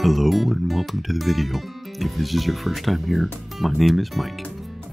Hello and welcome to the video. If this is your first time here, my name is Mike.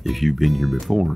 If you've been here before,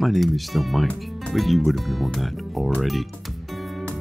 my name is still Mike, but you would have known that already.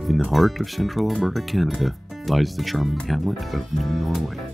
In the heart of central Alberta, Canada, lies the charming hamlet of New Norway.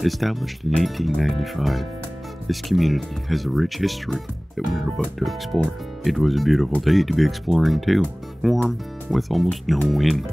Established in 1895, this community has a rich history that we're about to explore. It was a beautiful day to be exploring too, warm with almost no wind.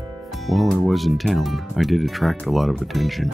While I was in town, I did attract a lot of attention.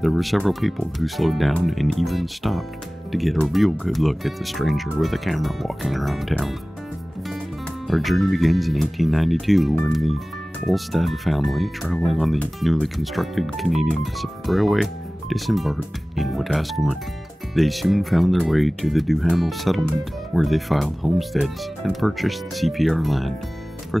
There were several people who slowed down and even stopped to get a real good look at the stranger with a camera walking around town. Our journey begins in 1892 when the Olstad family, traveling on the newly constructed Canadian Pacific Railway, disembarked in Wetaskiwin. They soon found their way to the Duhamel settlement where they filed homesteads and purchased CPR land for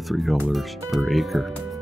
$3 per acre.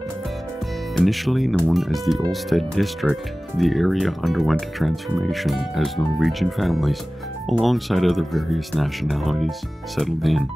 Initially known as the Olstead District, the area underwent a transformation as Norwegian families, alongside other various nationalities, settled in.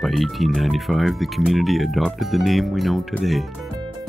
By 1895, the community adopted the name we know today,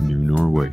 New Norway.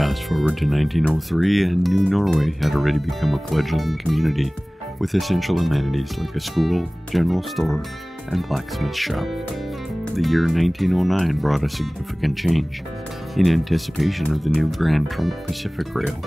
Fast forward to 1903, and New Norway had already become a fledgling community with essential amenities like a school, general store, and blacksmith shop. The year 1909 brought a significant change. In anticipation of the new Grand Trunk Pacific Rail,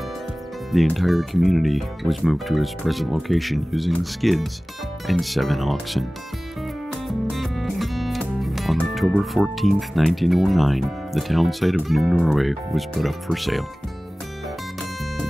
the entire community was moved to its present location using skids and seven oxen. On October 14, 1909, the town site of New Norway was put up for sale.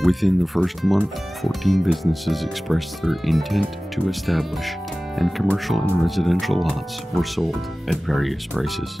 Within the first month, 14 businesses expressed their intent to establish, and commercial and residential lots were sold at various prices.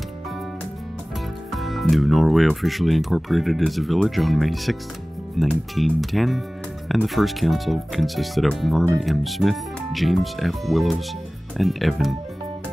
New Norway officially incorporated as a village on May 6, 1910, and the first council consisted of Norman M. Smith, James F. Willows, and Evan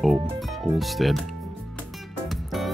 O. Olstead.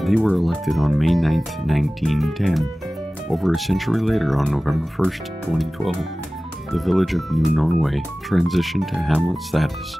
They were elected on May 9, 1910. Over a century later, on November 1, 2012, the village of New Norway transitioned to hamlet status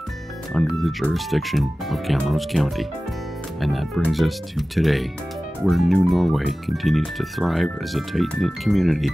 under the jurisdiction of Camrose County. And that brings us to today, where New Norway continues to thrive as a tight knit community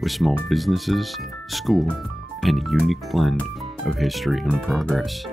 with small businesses, school, and a unique blend of history and progress.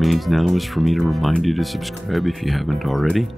Remains now is for me to remind you to subscribe if you haven't already.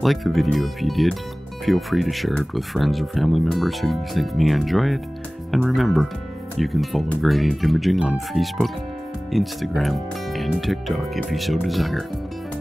Like the video if you did. Feel free to share it with friends or family members who you think may enjoy it. And remember, you can follow Gradient Imaging on Facebook, Instagram, and TikTok if you so desire.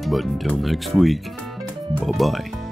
But until next week, bye bye.